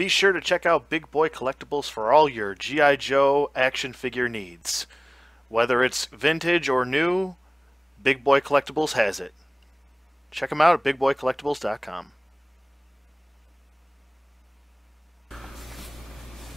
be sure to check out Big Boy Collectibles for all your G.I. Joe action figure needs. Whether it's vintage or new, Big Boy Collectibles has it. Check them out at bigboycollectibles.com.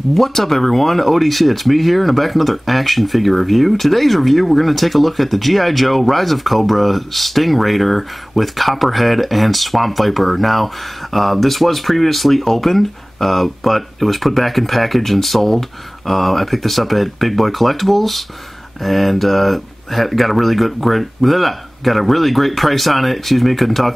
What's up everyone, ODC, it's me here and I'm back another action figure review. Today's review we're going to take a look at the G.I. Joe Rise of Cobra Sting Raider with Copperhead and Swamp Viper. Now, uh, this was previously opened, uh, but it was put back in package and sold. Uh, I picked this up at Big Boy Collectibles and uh, had, got a really good, great, blah, blah, got a really great price on it. Excuse me, couldn't talk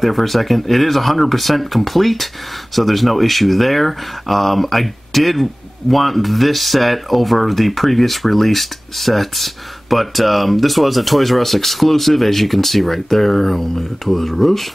there for a second. It is 100% complete, so there's no issue there. Um, I did want this set over the previous released sets, but um, this was a Toys R Us exclusive, as you can see right there, only Toys R Us.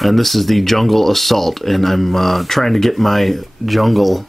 And this is the Jungle Assault, and I'm uh, trying to get my Jungle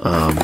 um,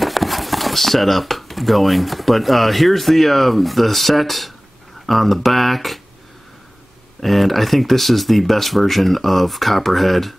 setup going. But uh, here's the uh, the set on the back, and I think this is the best version of Copperhead.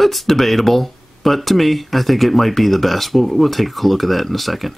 It's debatable. But to me, I think it might be the best. We'll, we'll take a look at that in a second.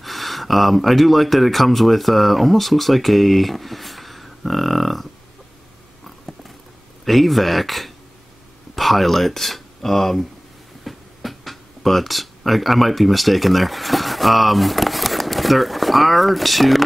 Um, I do like that it comes with uh, almost looks like a uh, AVAC pilot, um, but I, I, might be mistaken there. Um, there are two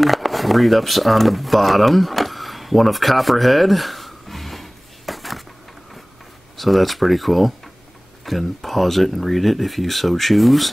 read-ups on the bottom. One of Copperhead, so that's pretty cool can pause it and read it if you so choose.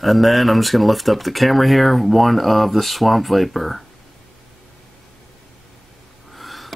And then I'm just going to lift up the camera here, one of the Swamp Viper.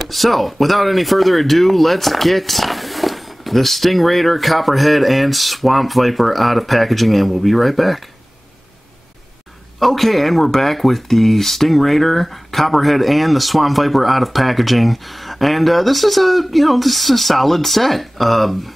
So, without any further ado, let's get the Sting Raider, Copperhead, and Swamp Viper out of packaging, and we'll be right back. Okay, and we're back with the Sting Raider, Copperhead, and the Swamp Viper out of packaging. And uh, this is a, you know, this is a solid set. Um,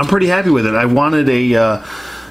I'm pretty happy with it. I wanted a uh,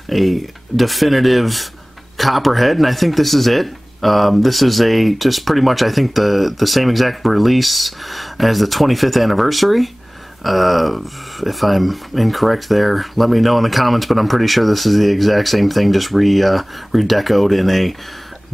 a definitive Copperhead, and I think this is it. Um, this is a just pretty much I think the the same exact release as the 25th anniversary. Uh, if I'm incorrect there, let me know in the comments. But I'm pretty sure this is the exact same thing, just re uh, redecoed in a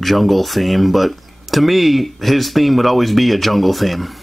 jungle theme. But to me, his theme would always be a jungle theme.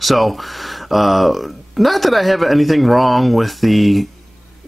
So uh, not that I have anything wrong with the,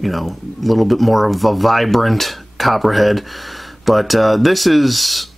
you know, a little bit more of a vibrant Copperhead, but uh, this is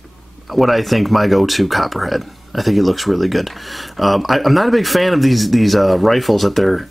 what I think my go-to Copperhead. I think it looks really good. Um, I, am not a big fan of these these uh, rifles that they're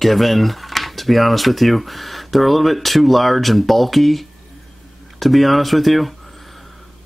given. To be honest with you, they're a little bit too large and bulky. To be honest with you,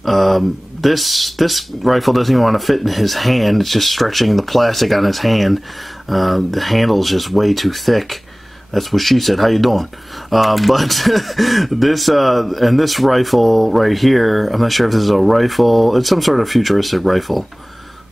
um, this this rifle doesn't even want to fit in his hand. It's just stretching the plastic on his hand. Uh, the handle's just way too thick. That's what she said. How you doing? Uh, but this uh, and this rifle right here, I'm not sure if this is a rifle. It's some sort of futuristic rifle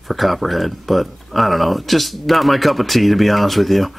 for Copperhead, but I don't know. Just not my cup of tea, to be honest with you.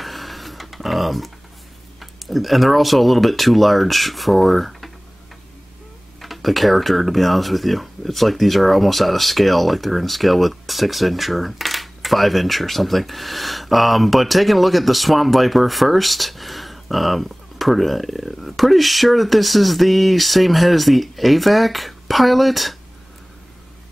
Um, and they're also a little bit too large for the character, to be honest with you. It's like these are almost out of scale, like they're in scale with six inch or five inch or something. Um, but taking a look at the Swamp Viper first, um, pretty, pretty sure that this is the same head as the AVAC pilot.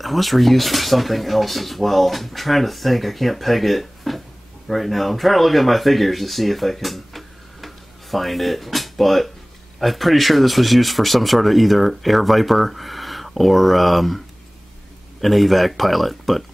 It was reused for something else as well. I'm trying to think. I can't peg it right now. I'm trying to look at my figures to see if I can find it. But I'm pretty sure this was used for some sort of either Air Viper or um, an AVAC pilot, but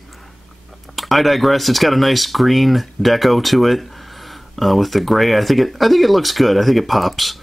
I digress. It's got a nice green deco to it uh, with the gray. I think it. I think it looks good. I think it pops.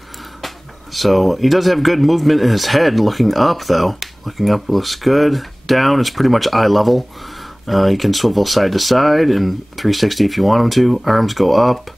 So he does have good movement in his head. Looking up though, looking up looks good. Down is pretty much eye level. Uh, you can swivel side to side and 360 if you want him to. Arms go up,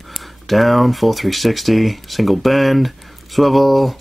down, full 360, single bend swivel,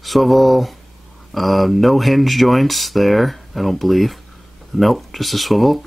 swivel, uh, no hinge joints there, I don't believe. Nope, just a swivel.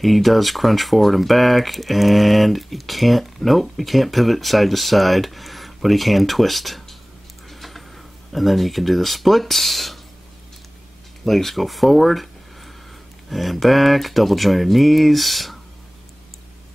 He does crunch forward and back, and he can't, nope, he can't pivot side to side, but he can twist. And then you can do the splits. Legs go forward and back, double jointed knees,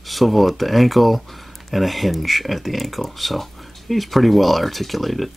swivel at the ankle, and a hinge at the ankle. So he's pretty well articulated.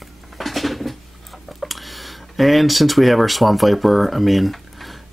And since we have our Swamp Viper, I mean,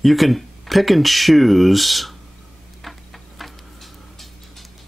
you can pick and choose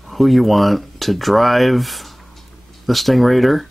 who you want to drive the Sting Raider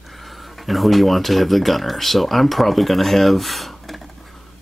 and who you want to have the gunner. So I'm probably going to have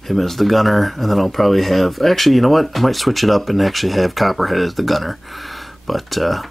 him as the gunner, and then I'll probably have... Actually, you know what? I might switch it up and actually have Copperhead as the gunner. But, uh,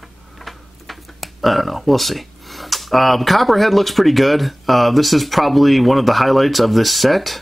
I don't know. We'll see. Um, Copperhead looks pretty good. Uh, this is probably one of the highlights of this set.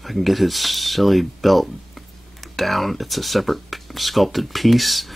If I can get his silly belt down, it's a separate sculpted piece.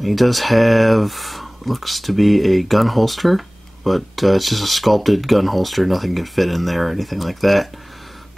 He does have, looks to be a gun holster, but uh, it's just a sculpted gun holster. Nothing can fit in there or anything like that.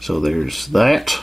So there's that.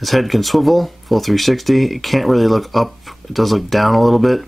His head can swivel, full 360. It can't really look up. It does look down a little bit,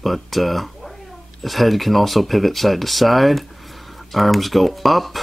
but uh, his head can also pivot side to side. Arms go up.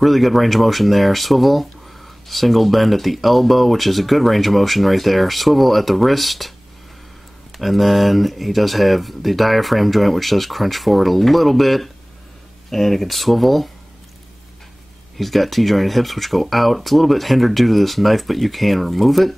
Really good range of motion there. Swivel. Single bend at the elbow, which is a good range of motion right there. Swivel at the wrist. And then he does have the diaphragm joint, which does crunch forward a little bit. And it can swivel. He's got T-jointed hips, which go out. It's a little bit hindered due to this knife, but you can remove it.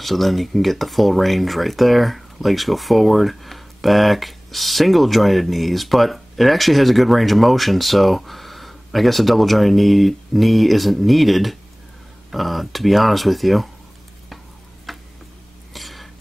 So then you can get the full range right there. Legs go forward back, single jointed knees, but it actually has a good range of motion, so I guess a double jointed knee, knee isn't needed, uh, to be honest with you.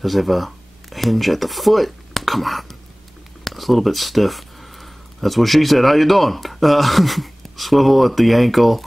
Does have a hinge at the foot. Come on. It's a little bit stiff. That's what she said. How you doing? Uh, swivel at the ankle.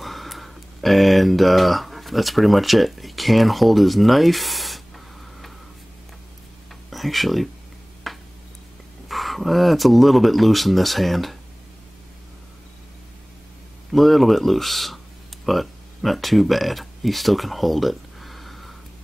And uh, that's pretty much it. He can hold his knife. Actually, uh, it's a little bit loose in this hand. A little bit loose, but not too bad. He still can hold it.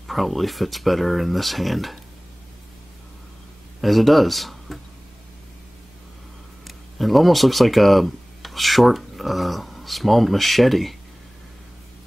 Probably fits better in this hand. As it does. And it almost looks like a short, uh, small machete.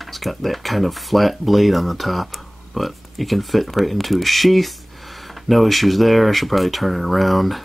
It's got that kind of flat blade on the top, but it can fit right into a sheath. No issues there. I should probably turn it around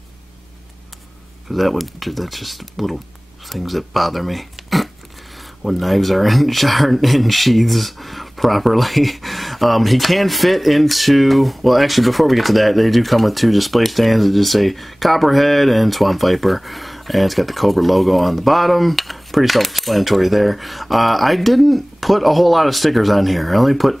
because that would that's just little things that bother me when knives are in, aren't in sheaths properly. Um, he can fit into, well, actually, before we get to that, they do come with two display stands that just say Copperhead and Swamp Viper, and it's got the Cobra logo on the bottom. Pretty self-explanatory there. Uh, I didn't put a whole lot of stickers on here. I only put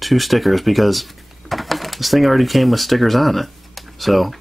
two stickers because this thing already came with stickers on it. So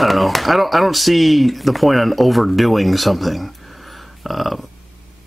I don't know. I don't. I don't see the point on overdoing something. Uh,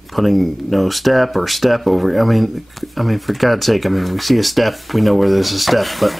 putting no step or step over. I mean, I mean, for God's sake! I mean, we see a step, we know where there's a step, but,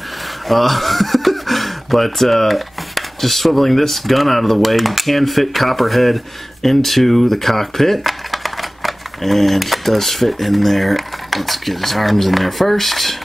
uh, but uh, just swiveling this gun out of the way, you can fit Copperhead into the cockpit, and it does fit in there. Let's get his arms in there first.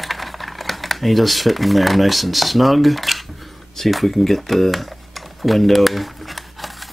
And he does fit in there nice and snug. See if we can get the window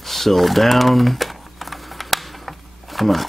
sill down. Come on,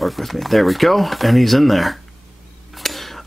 work with me. There we go, and he's in there.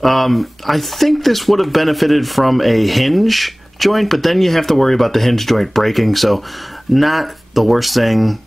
Um, I think this would have benefited from a hinge joint, but then you have to worry about the hinge joint breaking, so not the worst thing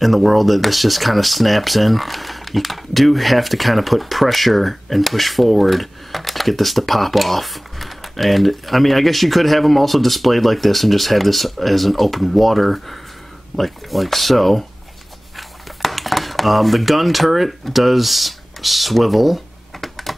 in the world that this just kind of snaps in. You do have to kind of put pressure and push forward to get this to pop off. And I mean, I guess you could have them also displayed like this and just have this as an open water, like like so. Um, the gun turret does swivel,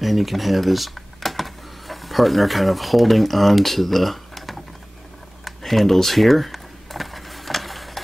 and you can have his partner kind of holding on to the handles here.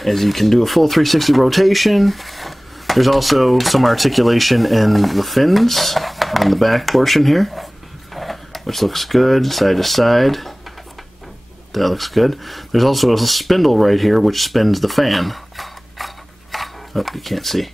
As you can do a full 360 rotation. There's also some articulation in the fins on the back portion here which looks good, side to side. That looks good. There's also a spindle right here which spins the fan. Oh, you can't see.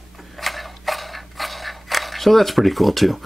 So that's pretty cool too.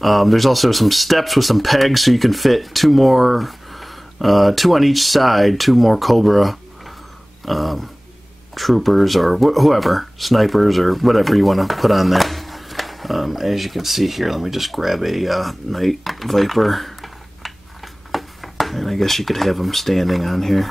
Um, there's also some steps with some pegs so you can fit two more, uh, two on each side, two more Cobra um, troopers or wh whoever, snipers or whatever you want to put on there. Um, as you can see here, let me just grab a uh, Night Viper. And I guess you could have them standing on here.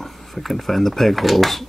If I can find the peg holes.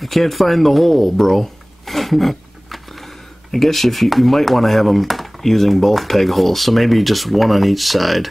I can't find the hole, bro. I guess if you, you might want to have them using both peg holes, so maybe just one on each side.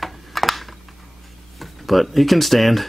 But he can stand.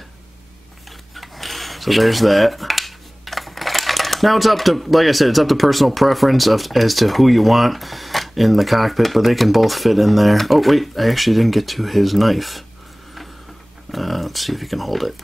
So there's that. Now it's up to, like I said, it's up to personal preference of, as to who you want in the cockpit, but they can both fit in there. Oh wait, I actually didn't get to his knife. Uh, let's see if he can hold it.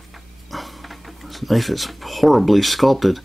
His knife is horribly sculpted.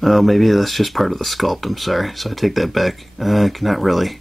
Oh, maybe that's just part of the sculpt. I'm sorry. So I take that back. Uh, not really.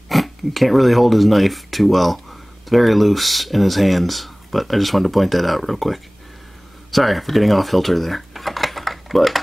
Can't really hold his knife too well. It's very loose in his hands. But I just wanted to point that out real quick. Sorry for getting off filter there. But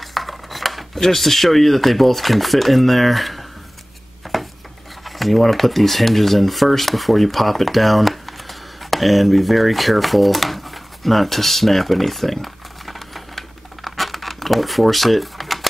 just to show you that they both can fit in there. And you want to put these hinges in first before you pop it down. And be very careful not to snap anything. Don't force it,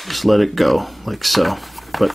just let it go, like so. But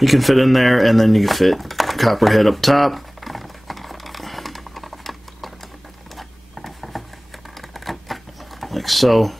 you can fit in there, and then you can fit copperhead up top. Like so.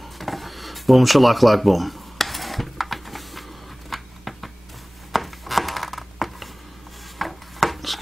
Boom, shalak lock, boom.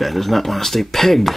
Guy does not want to stay pegged.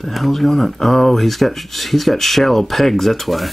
The hell's going on? Oh, he's got he's got shallow pegs. That's why.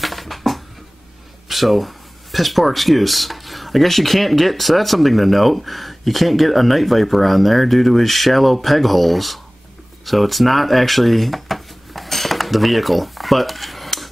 So, piss poor excuse. I guess you can't get. So that's something to note. You can't get a night viper on there due to his shallow peg holes. So it's not actually the vehicle. But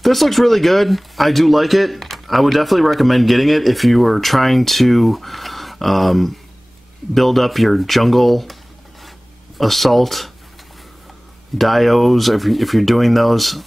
this looks really good. I do like it. I would definitely recommend getting it if you were trying to um, build up your jungle assault dios if, if you're doing those.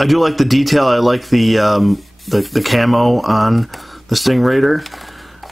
I do like the detail. I like the um, the, the camo on the Sting Raider,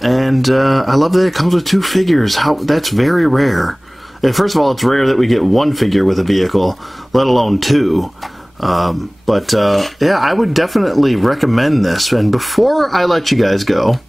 and uh, I love that it comes with two figures. How that's very rare. And first of all, it's rare that we get one figure with a vehicle, let alone two. Um, but uh, yeah, I would definitely recommend this. And before I let you guys go,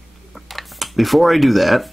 before I do that,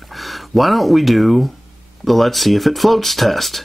why don't we do the let's see if it floats test?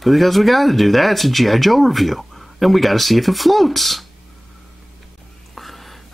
Because we got to do that. It's a G.I. Joe review. And we got to see if it floats.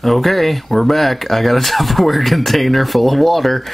Okay, we're back. I got a Tupperware container full of water.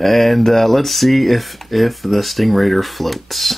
And uh, let's see if, if the Sting Raider floats.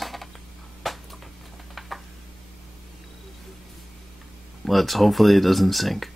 Let's hopefully it doesn't sink.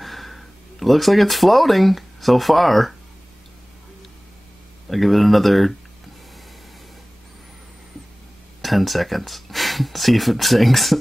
looks like it's floating so far. I'll give it another 10 seconds. See if it sinks.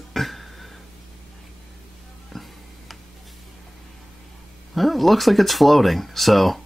well, it looks like it's floating, so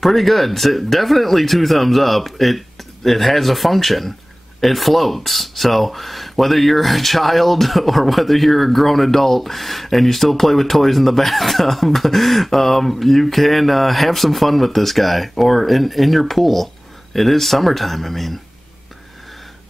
pretty good. So definitely two thumbs up. It it has a function. It floats. So whether you're a child or whether you're a grown adult and you still play with toys in the bathtub, um, you can uh, have some fun with this guy or in in your pool. It is summertime. I mean.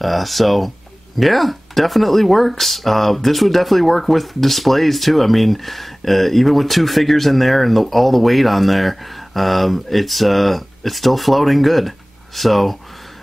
Uh, so, yeah, definitely works. Uh, this would definitely work with displays too. I mean, uh, even with two figures in there and the, all the weight on there, um, it's uh, it's still floating good. So,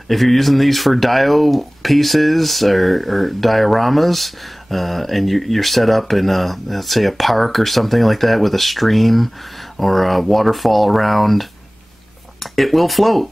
if you're using these for dio pieces or, or dioramas, uh, and you're, you're set up in a let's say a park or something like that with a stream or a waterfall around, it will float.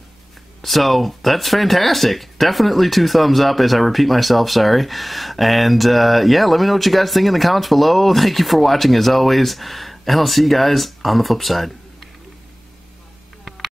So that's fantastic. Definitely two thumbs up as I repeat myself, sorry. And uh, yeah, let me know what you guys think in the comments below. Thank you for watching as always. And I'll see you guys on the flip side.